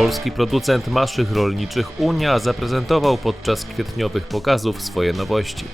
Polski producent maszyn rolniczych Unia zaprezentował podczas kwietniowych pokazów swoje nowości.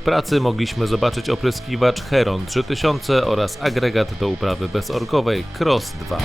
W pracy mogliśmy zobaczyć opryskiwacz Heron 3000 oraz agregat do uprawy bezorkowej Cross 2.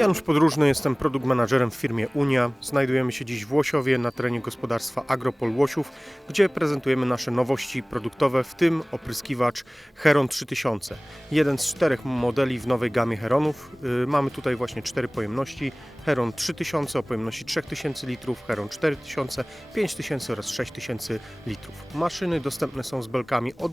Janusz Podróżny, jestem produkt managerem w firmie Unia. Znajdujemy się dziś w Łosiowie na terenie gospodarstwa Agropol Łosiów, gdzie prezentujemy nasze nowości produktowe, w tym opryskiwacz Heron 3000. Jeden z czterech modeli w nowej gamie Heronów. Yy, Mamy tutaj właśnie cztery pojemności. Heron 3000 o pojemności 3000 litrów, Heron 4000, 5000 oraz 6000 litrów. Maszyny dostępne są z belkami od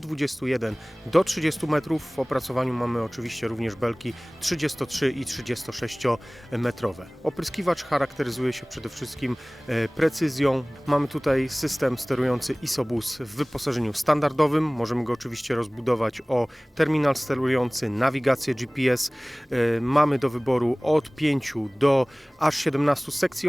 21 do 30 metrów. W opracowaniu mamy oczywiście również belki 33 i 36 metrowe. Opryskiwacz charakteryzuje się przede wszystkim e, precyzją. Mamy tutaj system sterujący ISOBUS w wyposażeniu standardowym. Możemy go oczywiście rozbudować o terminal sterujący, nawigację GPS. E, Mamy do wyboru od 5 do aż 17 sekcji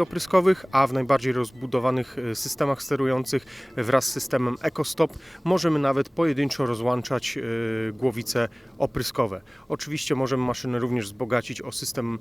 opryskowych, a w najbardziej rozbudowanych e, systemach sterujących wraz z systemem EcoStop możemy nawet pojedynczo rozłączać głowice opryskowe. Oczywiście możemy maszynę również wzbogacić o system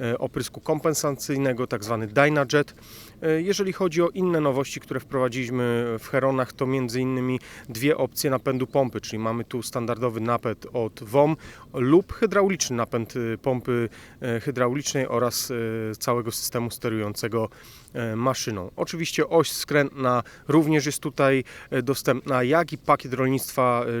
oprysku kompensacyjnego, tak zwany DynaJet. E, Jeżeli chodzi o inne nowości, które wprowadziliśmy w Heronach, to innymi dwie opcje napędu pompy, czyli mamy tu standardowy napęd od WOM lub hydrauliczny napęd e, pompy e, hydraulicznej oraz e, całego systemu sterującego e, maszyną. Oczywiście oś skrętna również jest tutaj e, dostępna, jak i pakiet rolnictwa e,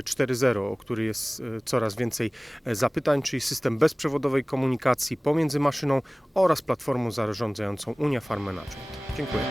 4.0, o który jest e, coraz więcej e, zapytań, czyli system bezprzewodowej komunikacji pomiędzy maszyną oraz platformą zarządzającą Unia Farm Management. Dziękuję.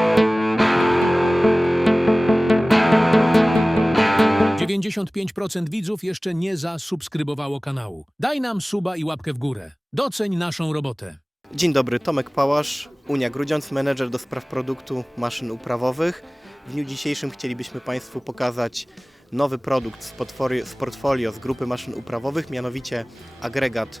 95% widzów jeszcze nie zasubskrybowało kanału. Daj nam suba i łapkę w górę. Doceń naszą robotę. Dzień dobry, Tomek Pałasz, Unia Grudziądz, menedżer do spraw produktu maszyn uprawowych. W dniu dzisiejszym chcielibyśmy Państwu pokazać nowy produkt z portfolio, z, portfolio z grupy maszyn uprawowych, mianowicie agregat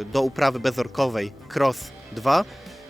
y, do uprawy bezorkowej Cross 2.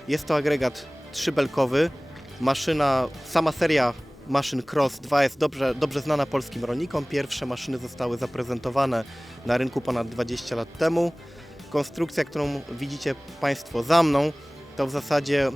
Jest to agregat trzybelkowy. Maszyna, sama seria maszyn Cross 2 jest dobrze, dobrze znana polskim rolnikom. Pierwsze maszyny zostały zaprezentowane na rynku ponad 20 lat temu konstrukcja, którą widzicie Państwo za mną, to w zasadzie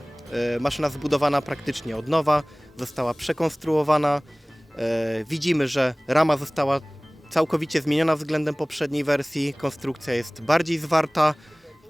e, maszyna zbudowana praktycznie od nowa, została przekonstruowana. E, Widzimy, że rama została całkowicie zmieniona względem poprzedniej wersji. Konstrukcja jest bardziej zwarta,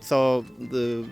co e,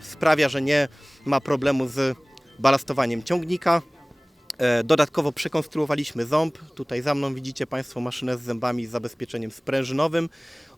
sprawia, że nie ma problemu z balastowaniem ciągnika. E, Dodatkowo przekonstruowaliśmy ząb. Tutaj za mną widzicie Państwo maszynę z zębami z zabezpieczeniem sprężynowym.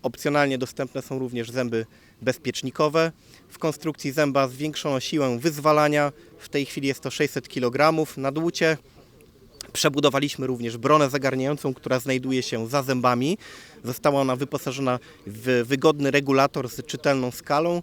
Opcjonalnie dostępne są również zęby bezpiecznikowe. W konstrukcji zęba zwiększono siłę wyzwalania. W tej chwili jest to 600 kg na dłucie. Przebudowaliśmy również bronę zagarniającą, która znajduje się za zębami. Została ona wyposażona w wygodny regulator z czytelną skalą,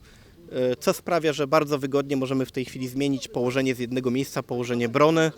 e, co sprawia, że bardzo wygodnie możemy w tej chwili zmienić położenie z jednego miejsca, położenie brony.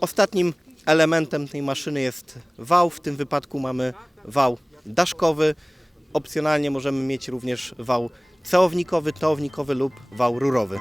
Ostatnim elementem tej maszyny jest wał. W tym wypadku mamy wał daszkowy. Opcjonalnie możemy mieć również wał cełownikowy, tołownikowy lub wał rurowy.